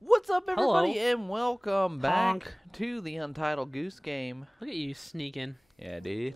What's up, Hello. everybody, and welcome back Honk. to the Untitled Goose Game. Look at you sneaking. Yeah, dude.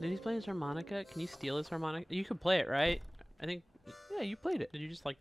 Dude, he's playing his harmonica. Can you steal his harmonica? You could play it, right? I think. Yeah, you played it. Did you just like?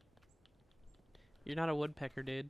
You're not a woodpecker, dude.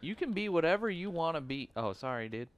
You can be whatever you want to be. Oh, sorry, dude.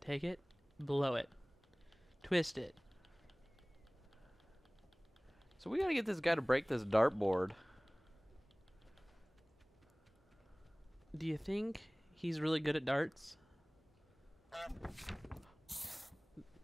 Take it, blow it, twist it. So we gotta get this guy to break this dartboard. Do you think he's really good at darts?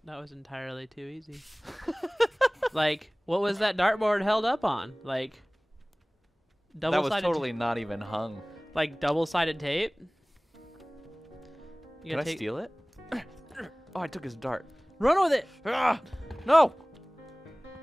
That was entirely too easy. like, what was that dartboard held up on? Like, double. that was totally not even hung. like double-sided tape. You Can I steal it? oh, I took his dart. Run with it. Ah! No!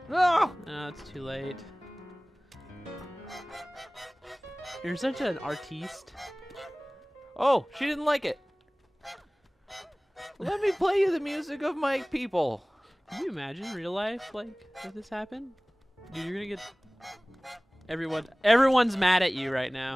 No! No, it's too late. You're such an artiste. Oh, she didn't like it. Let me play you the music of my people. Can you imagine real life like if this happened? Dude, you're gonna get everyone. Everyone's mad at you right now.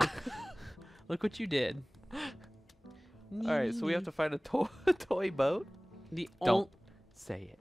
Look what you did. All right, so we have to find a toy, toy boat. The Don't. Say it.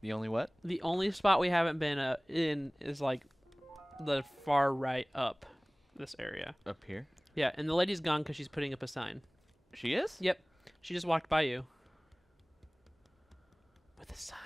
The only what? the only spot we haven't been uh, in is like the far right up this area. Up here. Yeah, and the lady's gone because she's putting up a sign. She is? Yep, she just walked by you with a sign.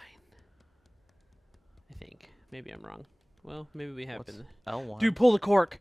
I think. Maybe I'm wrong. Well, maybe we have What's been. L1. Dude, pull the cork.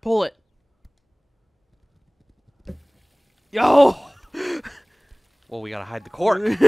Pull it. Yo! Well, we gotta hide the cork.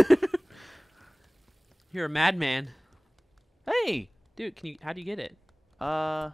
You're a madman. hey! Dude, can you how do you get it? Uh,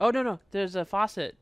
Oh no no, there's a faucet.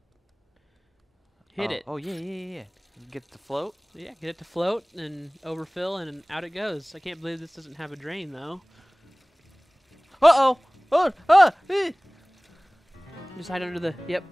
Hit oh, it. Oh, yeah, yeah, yeah, yeah. Get it to float. Yeah, get it to float and overfill and out it goes. I can't believe this doesn't have a drain though. Uh-oh! Oh, ah! eh. Just hide under the yep.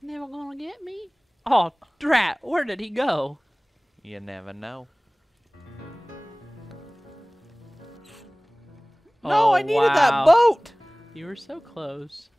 Never gonna get me. Oh, drat! Where did he go? You never know. No, Oh, I needed that boat! You were so close.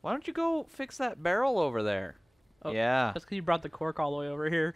Why don't you go fix that barrel over there? Oh, yeah. That's because you brought the cork all the way over here.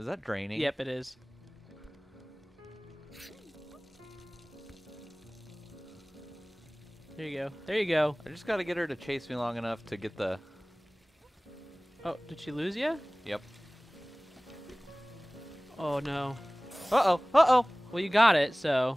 Is that draining? Yep, it is. There you go. There you go. I just gotta get her to chase me long enough to get the... Oh, did she lose you? Yep. Oh no. Uh-oh! Uh-oh! Well, you got it, so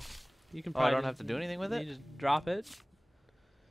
you can Oh, I probably. don't have to do anything with it. you just drop it.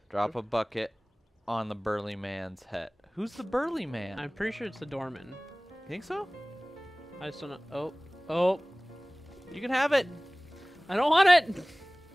Drop a bucket on the burly man's head. Who's the burly man? I'm pretty sure it's the doorman. You think so? I just don't know. Oh, oh, You can have it. I don't want it.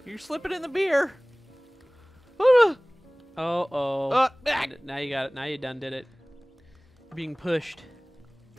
You're slipping in the beer. Ah! Oh, oh. Uh, N- now you got it. Now you done did it. Being pushed.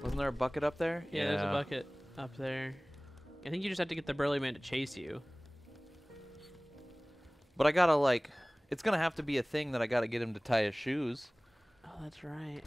Wasn't there a bucket up there? Yeah, there's a bucket up there. I think you just have to get the burly man to chase you. But I gotta like, it's gonna have to be a thing that I gotta get him to tie his shoes. Oh, that's right.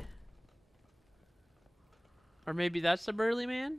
Or maybe that's the burly man?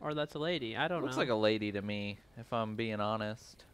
Or that's a lady. I don't Looks know. Looks like a lady to me, if I'm being honest.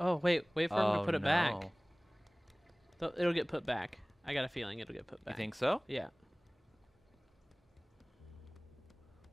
oh, wait. Wait for him to Oh, put it back. no. It'll get put back. I got a feeling it'll get put You back. think so? Yeah.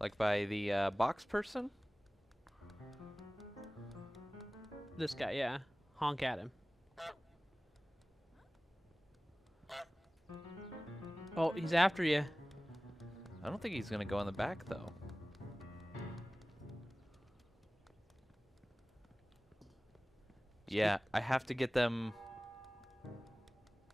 Like by the uh, box person? This guy, yeah. Honk at him. Oh, he's after you. I don't think he's gonna go in the back though. Yeah, I have to get them.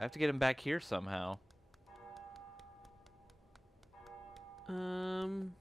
I have to get him back here somehow. Um,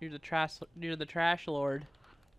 you're the trash. You're the trash lord,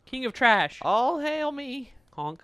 king of trash. All hail me! Honk.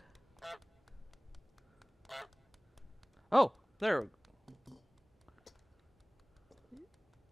Oh, there.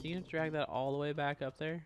You drag that all the way back up there?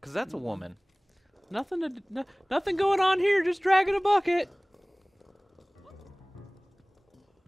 Cause that's a woman. Nothing to. No, nothing going on here. Just dragging a bucket.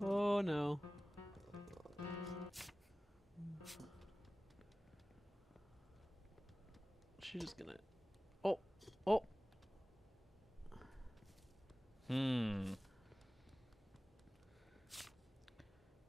Oh no. She's just gonna. Oh, oh. Hmm.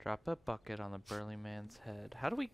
Drop a bucket on the burly man's head. How do we?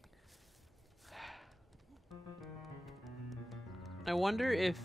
I wonder if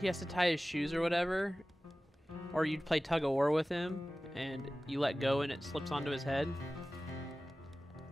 he has to tie his shoes or whatever, or you'd play tug of war with him and you let go and it slips onto his head.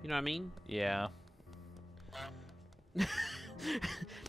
You know what I mean? Yeah.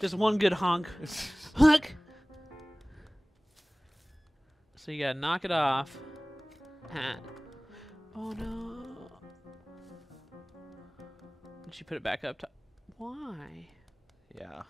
Just one good honk. Honk. So you gotta knock it off. Oh no. Did she put it back up? To Why? yeah.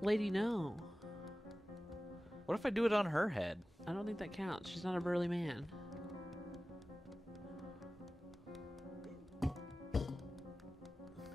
Lady, no. What if I do it on her head? I don't think that counts. She's not a burly man.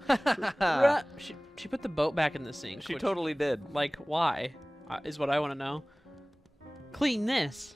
She, she put the boat back in the sink. she which- totally did. Like, why? Uh, is what I want to know. Clean this.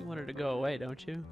You want her to go away, don't you?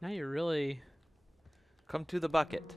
Now you're really. Come to the bucket.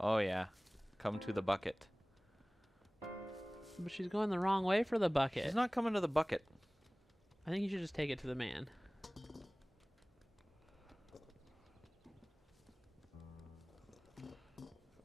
Oh yeah. Come to the bucket. But she's going the wrong way for the bucket. She's not coming to the bucket. I think you should just take it to the man.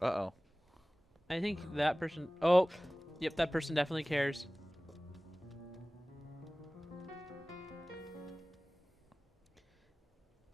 Uh oh. I think that person. Oh, yep, that person definitely cares.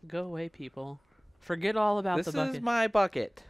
Go away, people. Forget all about This the bucket. This is my bucket.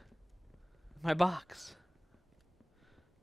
my box.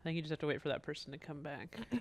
I think you just have to wait for that person to come back.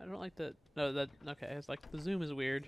I don't like the. No, that. Okay, it's like the zoom is weird.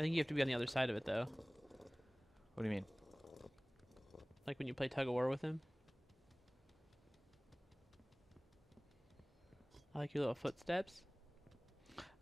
I think you have to be on the other side of it though. What do you mean? Like when you play tug of war with him. I like your little footsteps.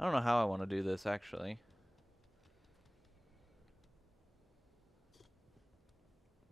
I don't know how I want to do this actually.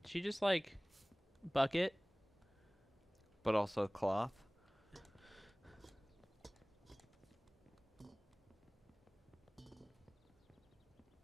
She just like bucket. But also cloth.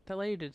That lady did.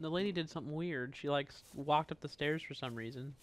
The lady did something weird. She like walked up the stairs for some reason.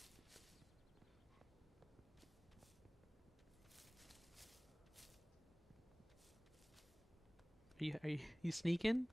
Are you are you, you sneaking?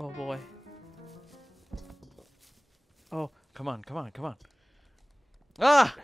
Oh boy. Oh, Come on, come on, come on. Ah!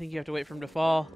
Think you have to wait for him to fall.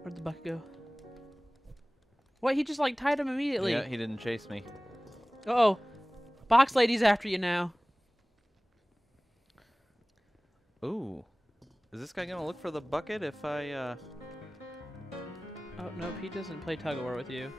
Where'd the bucket go? What? He just like tied him immediately. Yeah, he didn't chase me. Uh oh. Box lady's after you now. Ooh. Is this guy gonna look for the bucket if I, uh... Oh, nope, he doesn't play tug of war with you.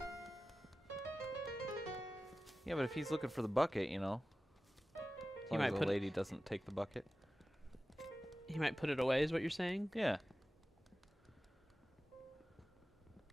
Yeah, but if he's looking for the bucket, you know. As He might as the it- lady doesn't take the bucket. He might put it away, is what you're saying? Yeah.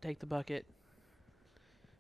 Take the bucket.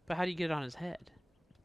But how do you get it on his head?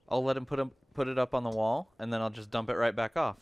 I'll let him put him put it up on the wall, and then I'll just dump it right back off.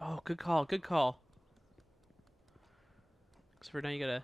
Oh, good call, good call. So for now you gotta...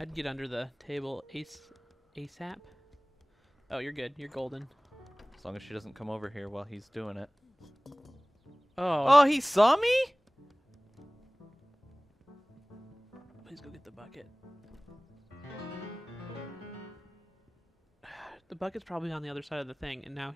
I'd get under the table ace, ASAP. Oh, you're good. You're golden. As long as she doesn't come over here while he's doing it. Oh, Oh, he saw me? please go get the bucket. The bucket's probably on the other side of the thing, and now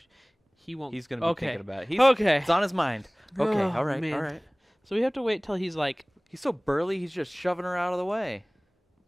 he won't. He's gonna be okay. thinking about it. He's, okay. It's on his mind. Okay, Oh, all right, man. all right. So we have to wait till he's like. He's so burly, he's just shoving her out of the way.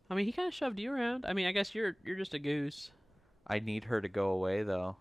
I mean, he kind of shoved you around. I mean, I guess you're you're just a goose. I need her to go away, though.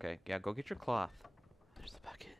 Okay, yeah, go get your cloth. There's the bucket.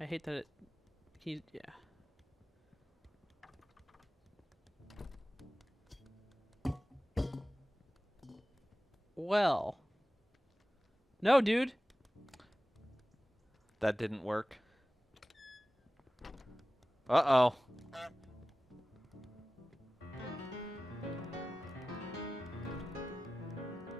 I hate that it. He's yeah. Well. No, dude. That didn't work. Uh-oh.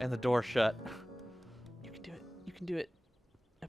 And the door shut.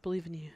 believe in you.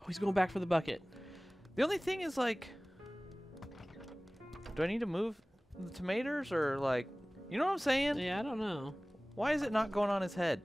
Oh, he's going back for the bucket. The only thing is like Do I need to move the tomatoes or like you know what I'm saying? Yeah, I don't know. Why is it not going on his head?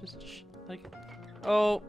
Just sh- like, oh,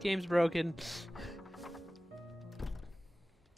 game's broken.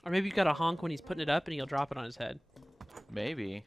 or maybe you got to honk when he's putting it up, and he'll drop it on his head. Maybe.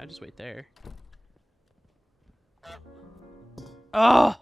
I just wait there. Oh,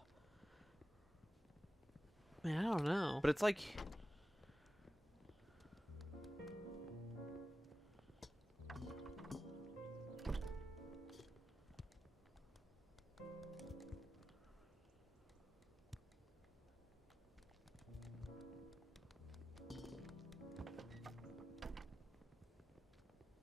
man, I don't know. But it's like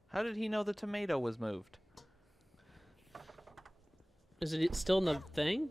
How did he know the tomato was moved? Is it still in the thing?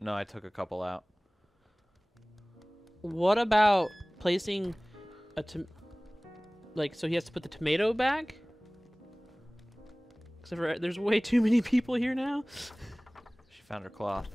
No, I took a couple out. What about placing a tom- like so he has to put the tomato back? Except for there's way too many people here now. She found her cloth.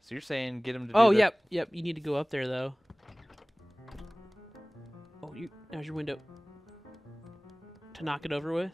So you're saying get him to do Oh, yep, yep. You need to go up there though. Oh, you. There's your window. To knock it over with.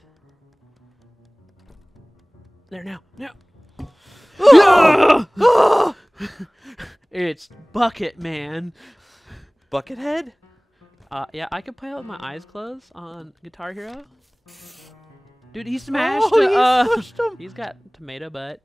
There now, now. it's Bucket Man. Buckethead? Uh, yeah, I could play it with my eyes closed on Guitar Hero. Dude, he smashed. Oh, he uh, smushed him. He's got tomato butt.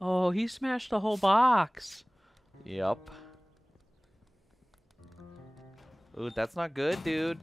Oh, he smashed the whole box. Yep. Ooh, that's not good, dude.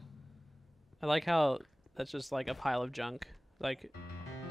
I like how that's just like a pile of junk. Like,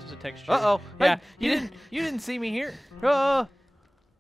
just a texture. Uh oh. Yeah, you didn't. You didn't see me here. Oh.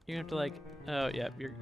You have to like, oh yeah, you're.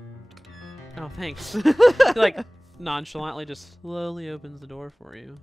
Oh thanks. Like nonchalantly just slowly opens the door for you.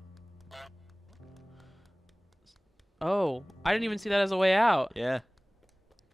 Oh, I didn't even see that as a way out. Yeah.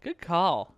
Good call.